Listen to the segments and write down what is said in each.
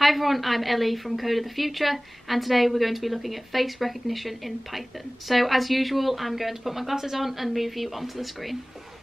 Hi everyone, I'm Ellie from Code of the Future and today we're going to be looking at face recognition in Python. So as usual, I'm going to put my glasses on and move you onto the screen.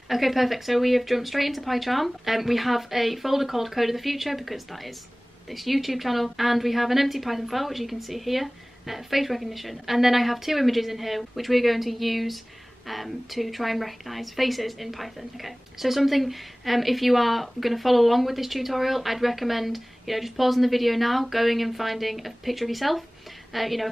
Okay, perfect. So we have jumped straight into PyCharm. Um, we have a folder called Code of the Future because that is this YouTube channel and we have an empty Python file which you can see here, uh, face recognition. And then I have two images in here which we're going to use um, to try and recognise faces in Python. Okay, so something, um, if you are going to follow along with this tutorial, I'd recommend, you know, just pausing the video now, going and finding a picture of yourself, uh, you know, a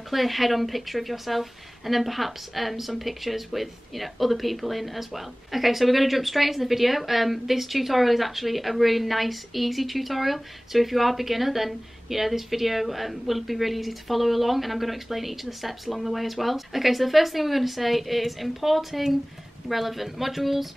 clear head-on picture of yourself, and then perhaps um, some pictures with, you know, other people in as well. Okay, so we're going to jump straight into the video. Um, this tutorial is actually a really nice, easy tutorial, so if you are a beginner, then you know this video um, will be really easy to follow along and I'm going to explain each of the steps along the way as well. Okay so the first thing we're going to say is importing relevant modules.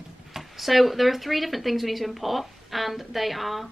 So there are three different things we need to import and they are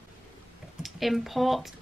import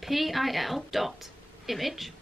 pil dot image,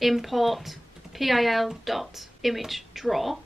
import pil dot image draw.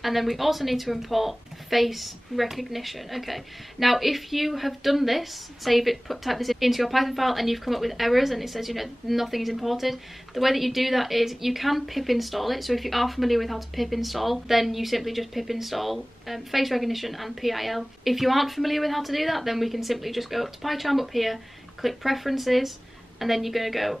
And then we also need to import face recognition. Okay. Now if you have done this save it put type this into your python file and you've come up with errors and it says you know nothing is imported the way that you do that is you can pip install it. So if you are familiar with how to pip install then you simply just pip install um, face recognition and pil if you aren't familiar with how to do that then we can simply just go up to pycharm up here click preferences and then you're going to go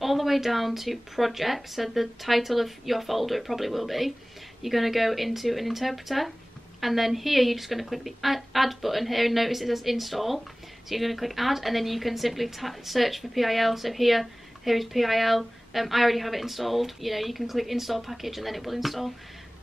all the way down to project so the title of your folder it probably will be. You're going to go into an interpreter and then here you're just going to click the add, button here and notice it says install. So you're going to click add and then you can simply search for PIL so here here is PIL um, I already have it installed. You know you can click install package and then it will install.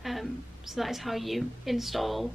Um, so that is how you install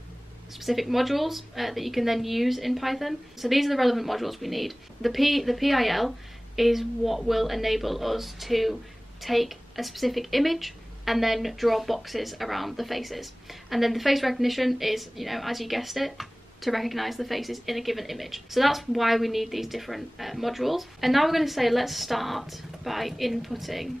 specific modules uh, that you can then use in Python. So these are the relevant modules we need. The P the PIL is what will enable us to take a specific image and then draw boxes around the faces. And then the face recognition is, you know, as you guessed it, to recognise the faces in a given image. So that's why we need these different uh, modules. And now we're going to say let's start by inputting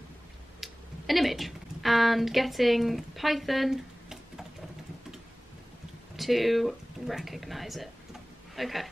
an image and getting Python to recognise it. Okay.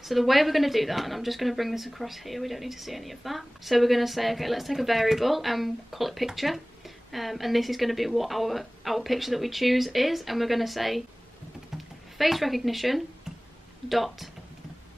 So the way we're going to do that, and I'm just going to bring this across here, we don't need to see any of that. So we're going to say, okay, let's take a variable and call it picture um, and this is going to be what our our picture that we choose is and we're going to say face recognition dot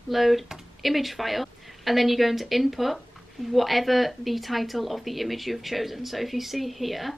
load image file and then you're going to input whatever the title of the image you've chosen. So if you see here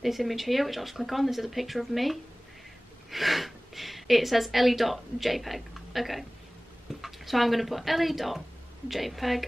this image here which I'll just click on this is a picture of me. It says ellie.jpg okay. So I'm going to put ellie.jpg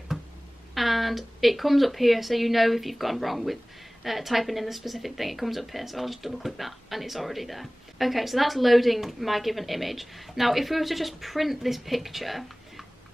and it comes up here so you know if you've gone wrong with uh, typing in the specific thing, it comes up here. So I'll just double click that and it's already there. Okay, so that's loading my given image. Now, if we were to just print this picture,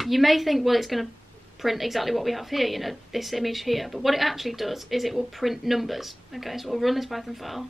you may think, well, it's going to print exactly what we have here, you know, this image here. But what it actually does is it will print numbers. Okay, so we'll run this Python file.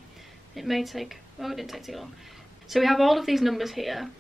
It may take, oh, it didn't take too long. So we have all of these numbers here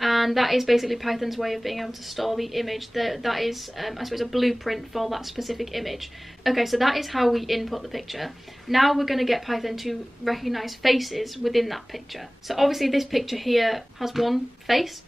and that is basically Python's way of being able to store the image. that that is, um, I suppose, a blueprint for that specific image. Okay, so that is how we input the picture. Now we're going to get Python to recognise faces within that picture. So obviously this picture here has one face,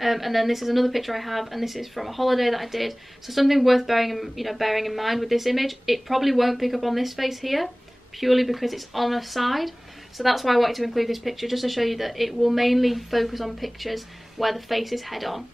um, and then this is another picture I have, and this is from a holiday that I did. So something worth bearing, in, you know, bearing in mind with this image, it probably won't pick up on this face here, purely because it's on a side. So that's why I wanted to include this picture, just to show you that it will mainly focus on pictures where the face is head on.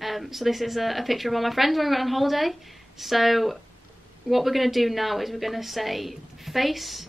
Um, so this is a, a, picture of all my friends when we went on holiday. So what we're going to do now is we're going to say face,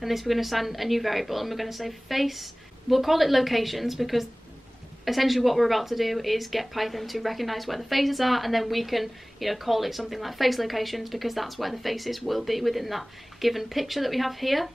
and this we're going to assign a new variable, and we're going to say face. We'll call it locations because essentially what we're about to do is get Python to recognise where the faces are and then we can you know call it something like face locations because that's where the faces will be within that given picture that we have here.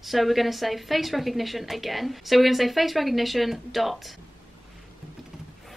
So we're going to say face recognition again. So we're going to say face recognition dot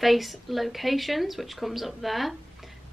face locations, which comes up there.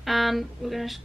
And we're going to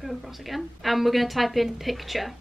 go across again. And we're going to type in picture.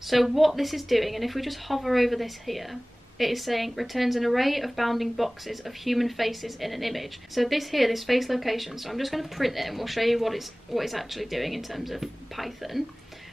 So what this is doing, and if we just hover over this here, it is saying returns an array of bounding boxes of human faces in an image. So this here, this face location, so I'm just going to print it and we'll show you what it's, what it's actually doing in terms of Python.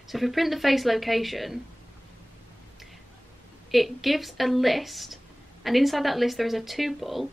So if we print the face location, it gives a list and inside that list there is a tuple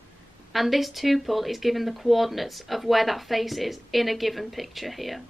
and this tuple is given the coordinates of where that face is in a given picture here.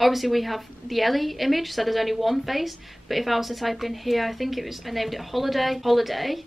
Obviously we have the Ellie image, so there's only one face, but if I was to type in here, I think it was, I named it holiday, holiday,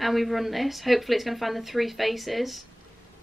and we run this, hopefully it's going to find the three faces,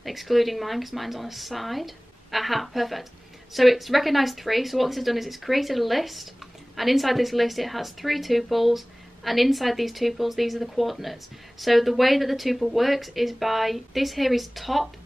excluding mine because mine's on a side. Aha, perfect. So it's recognised three, so what this has done is it's created a list, and inside this list it has three tuples, and inside these tuples these are the coordinates. So the way that the tuple works is by, this here is top,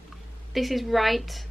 this is right,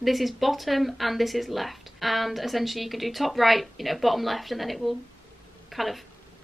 this is bottom, and this is left. And essentially you can do top right, you know, bottom left, and then it will kind of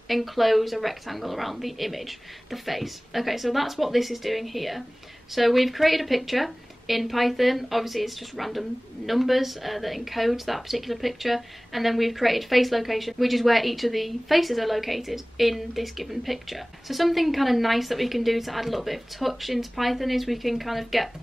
enclose a rectangle around the image, the face. Okay, so that's what this is doing here. So we've created a picture in Python. Obviously it's just random numbers uh, that encode that particular picture. And then we've created face location, which is where each of the faces are located in this given picture. So something kind of nice that we can do to add a little bit of touch into Python is we can kind of get,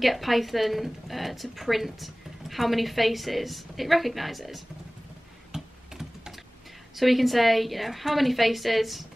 get Python uh, to print how many faces it recognises. So we can say, you know, how many faces,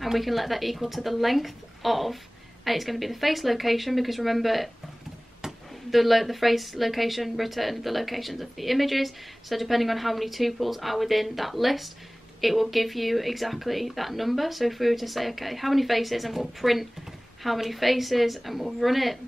and we can let that equal to the length of, and it's going to be the face location because remember the, the face location return the locations of the images. So depending on how many tuples are within that list, it will give you exactly that number. So if we were to say, okay, how many faces, and we'll print how many faces, and we'll run it,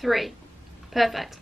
three. Perfect.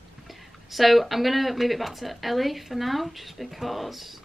So I'm going to move it back to Ellie for now, just because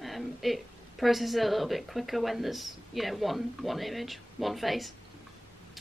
um, it processes a little bit quicker when there's, you know, one, one image, one face.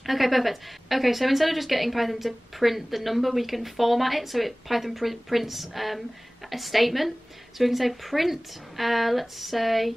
Okay, perfect. Okay, so instead of just getting Python to print the number, we can format it so it Python pr prints um, a statement. So we can say print, uh, let's say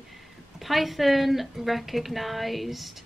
Python recognized,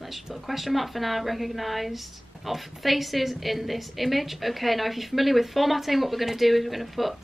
let's just put a question mark for now, recognized of faces in this image. Okay, now if you're familiar with formatting, what we're going to do is we're going to put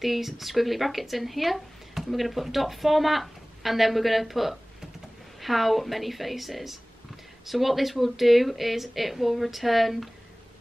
these squiggly brackets in here. And we're going to put dot format, and then we're going to put how many faces. So what this will do is it will return,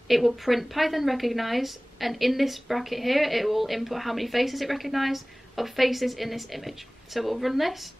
it will print Python recognize and in this bracket here it will input how many faces it recognised of faces in this image. So we'll run this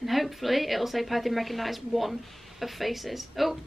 and hopefully it'll say Python recognize one of faces. Oh,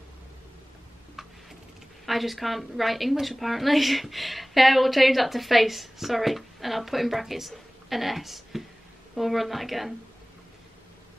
I just can't write English apparently. yeah, we'll change that to face, sorry. And I'll put in brackets an S. We'll run that again.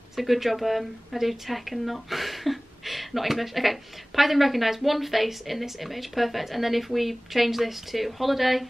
It's a good job um, I do tech and not not English. Okay, Python recognised one face in this image, perfect. And then if we change this to holiday,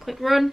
click run.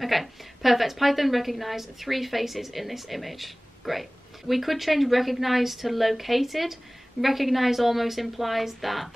Okay, perfect. Python recognised three faces in this image. Great. We could change recognise to located. Recognise almost implies that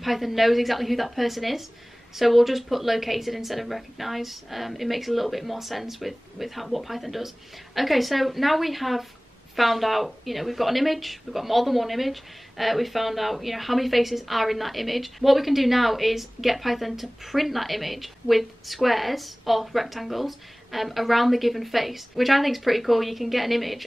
Python knows exactly who that person is. So we'll just put located instead of recognise. Um, it makes a little bit more sense with, with how, what Python does. Okay, so now we have found out, you know, we've got an image, we've got more than one image, uh, we found out, you know, how many faces are in that image. What we can do now is get Python to print that image with squares or rectangles um, around the given face, which I think is pretty cool. You can get an image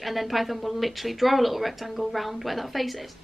and then Python will literally draw a little rectangle around where that face is.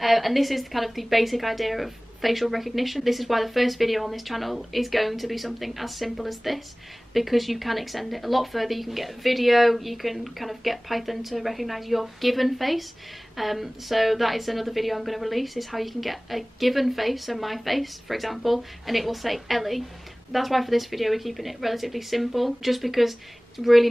Uh, and this is kind of the basic idea of facial recognition. This is why the first video on this channel is going to be something as simple as this because you can extend it a lot further. You can get a video, you can kind of get Python to recognise your given face. Um, so that is another video I'm going to release is how you can get a given face, so my face for example, and it will say Ellie. That's why for this video we're keeping it relatively simple just because it's a really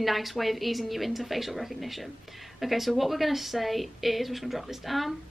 nice way of easing you into facial recognition. Okay, so what we're going to say is, we're just going to drop this down.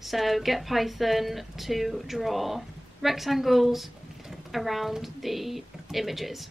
So get Python to draw rectangles around the images.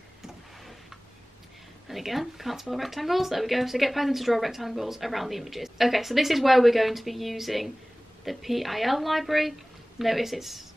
And again, can't spell rectangles, there we go. So get Python to draw rectangles around the images. Okay, so this is where we're going to be using the PIL library. Notice it's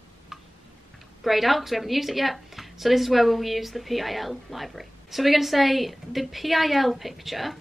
greyed out because we haven't used it yet. So this is where we'll use the PIL library. So we're going to say the PIL picture.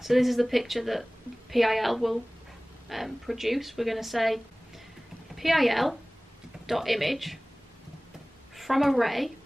So this is the picture that PIL will um, produce, we're going to say pil dot image from array.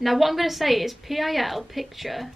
Now what I'm going to say is pil picture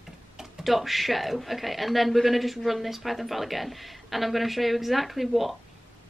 dot show. Okay, and then we're going to just run this Python file again, and I'm going to show you exactly what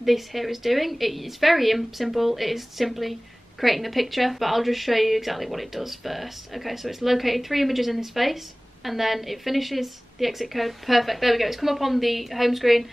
this here is doing. It's very simple. It is simply creating the picture, but I'll just show you exactly what it does first. Okay, so it's located three images in this space, and then it finishes the exit code. Perfect, there we go. It's come up on the home screen.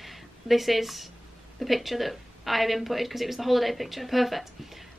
This is the picture that I have inputted because it was the holiday picture. Perfect.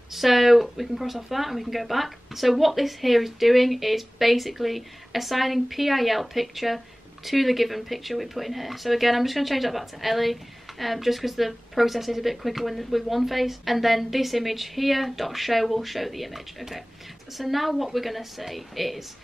So we can cross off that and we can go back. So what this here is doing is basically assigning PIL picture to the given picture we put in here. So again, I'm just going to change that back to Ellie. Um, just because the process is a bit quicker when, with one face and then this image here dot show will show the image okay so now what we're going to say is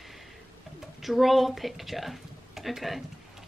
draw picture okay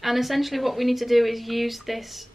and essentially what we need to do is use this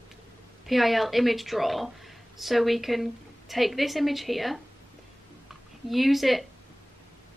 PIL image draw so we can take this image here use it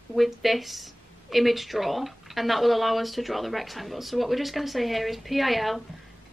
with this image draw and that will allow us to draw the rectangle. So what we're just going to say here is PIL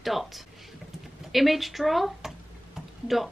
dot image draw dot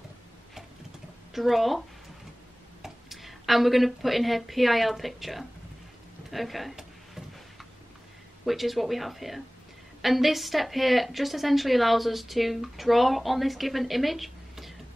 draw and we're going to put in here PIL picture. Okay. Which is what we have here. And this step here just essentially allows us to draw on this given image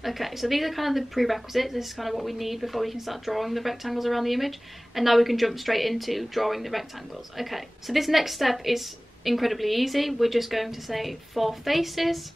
Okay, so these are kind of the prerequisites. This is kind of what we need before we can start drawing the rectangles around the image. And now we can jump straight into drawing the rectangles. Okay, so this next step is incredibly easy. We're just going to say for faces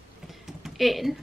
in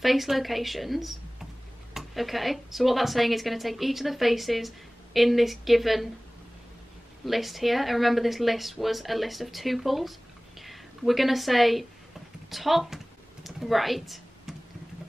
face locations. Okay, so what that's saying is going to take each of the faces in this given list here. And remember this list was a list of tuples. We're going to say top right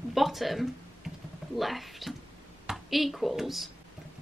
bottom left equals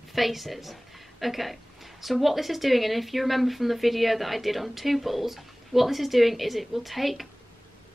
faces. Okay, so what this is doing, and if you remember from the video that I did on tuples, what this is doing is it will take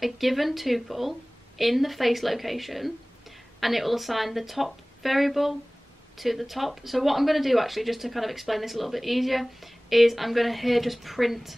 a given tuple in the face location and it will assign the top variable to the top. So what I'm going to do actually, just to kind of explain this a little bit easier, is I'm going to here just print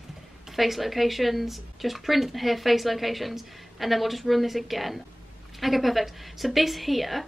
face locations, just print here face locations, and then we'll just run this again. Okay, perfect. So this here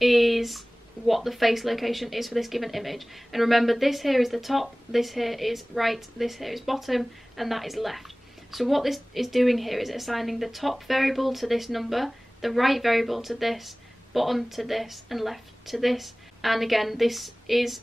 is what the face location is for this given image. And remember, this here is the top, this here is right, this here is bottom, and that is left. So what this is doing here is assigning the top variable to this number, the right variable to this, bottom to this, and left to this. And again, this is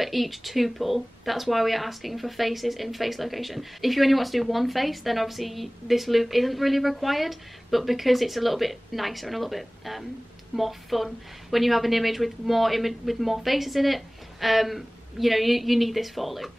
for each tuple. That's why we are asking for faces in face location. If you only want to do one face, then obviously this loop isn't really required, but because it's a little bit nicer and a little bit um, more fun when you have an image with more image with more faces in it, um, you know, you, you need this for loop.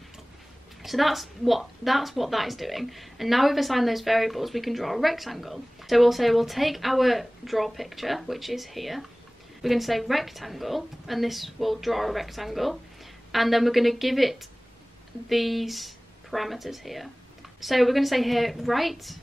So that's what that's what that is doing. And now we've assigned those variables, we can draw a rectangle. So we'll say we'll take our draw picture, which is here. We're going to say rectangle, and this will draw a rectangle and then we're going to give it these parameters here. So we're going to say here right,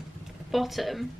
bottom,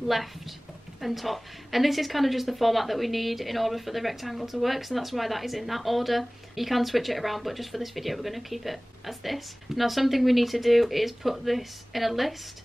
left and top. And this is kind of just the format that we need in order for the rectangle to work, so that's why that is in that order. You can switch it around, but just for this video we're going to keep it as this. Now something we need to do is put this in a list,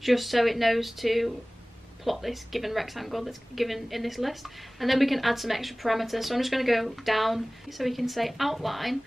just so it knows to plot this given rectangle that's given in this list and then we can add some extra parameters. So I'm just going to go down so we can say outline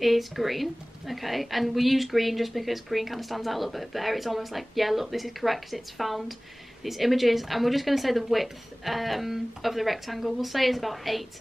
is green okay? And we use green just because green kind of stands out a little bit better it's almost like yeah look this is correct it's found these images. And we're just going to say the width um, of the rectangle. We'll say is about 8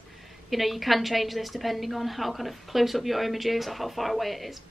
you know you can change this depending on how kind of close up your image is or how far away it is.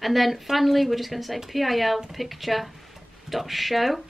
And then finally we're just going to say pil picture dot show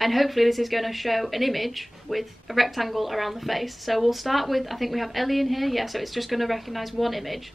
and hopefully this is going to show an image with a rectangle around the face. So we'll start with, I think we have Ellie in here, yeah, so it's just going to recognise one image,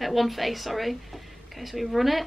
uh, one face, sorry. Okay, so we run it,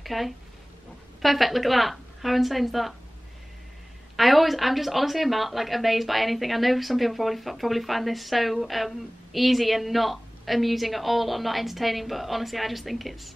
okay, perfect, look at that, how insane is that? I always, I'm just honestly like amazed by anything. I know some people probably probably find this so um, easy and not amusing at all or not entertaining, but honestly I just think it's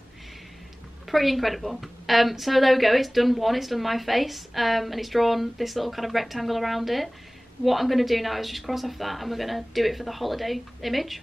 pretty incredible. Um, so there we go, it's done one, it's done my face, um, and it's drawn this little kind of rectangle around it. What I'm going to do now is just cross off that and we're going to do it for the holiday image.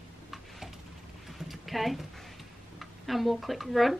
Okay, and we'll click run.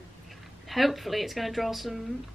Hopefully it's going to draw some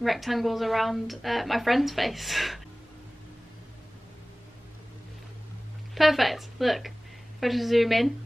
rectangles around uh, my friend's face. Perfect, look, if I just zoom in,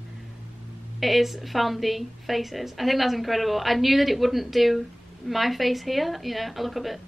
it is found the faces. I think that's incredible. I knew that it wouldn't do my face here. You know, I look a bit,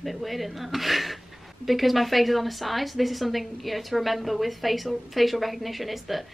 a bit weird in that. because my face is on the side, so this is something, you know, to remember with facial, facial recognition is that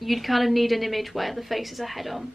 you'd kind of need an image where the faces are head on.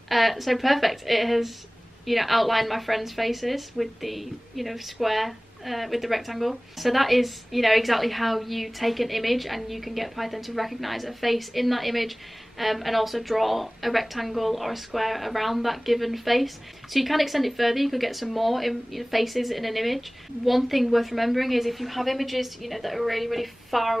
Uh, so perfect. It has, you know, outlined my friends' faces with the, you know, square uh, with the rectangle. So that is, you know, exactly how you take an image and you can get Python to recognize a face in that image um, and also draw a rectangle or a square around that given face. So you can extend it further, you could get some more in, you know, faces in an image. One thing worth remembering is if you have images, you know, that are really, really far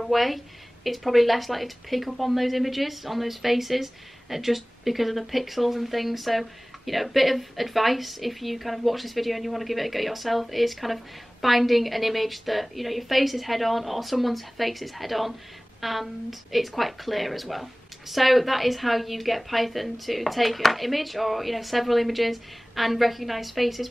away, it's probably less likely to pick up on those images, on those faces, uh, just because of the pixels and things. So you know, a bit of advice if you kind of watch this video and you want to give it a go yourself is kind of finding an image that, you know, your face is head on or someone's face is head on and it's quite clear as well. So that is how you get Python to take an image or you know several images and recognize faces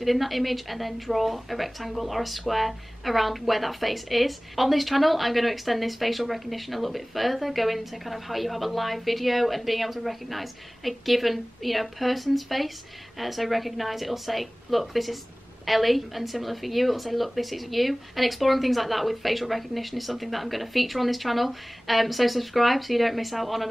within that image and then draw a rectangle or a square around where that face is. On this channel I'm going to extend this facial recognition a little bit further, go into kind of how you have a live video and being able to recognize a given you know person's face. Uh, so recognize it'll say look this is Ellie and similar for you it'll say look this is you. And exploring things like that with facial recognition is something that I'm going to feature on this channel. Um, so subscribe so you don't miss out on an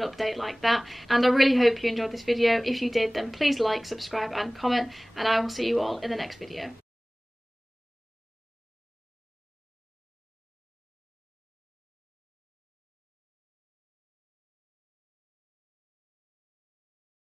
update like that. And I really hope you enjoyed this video. If you did then please like subscribe and comment and I will see you all in the next video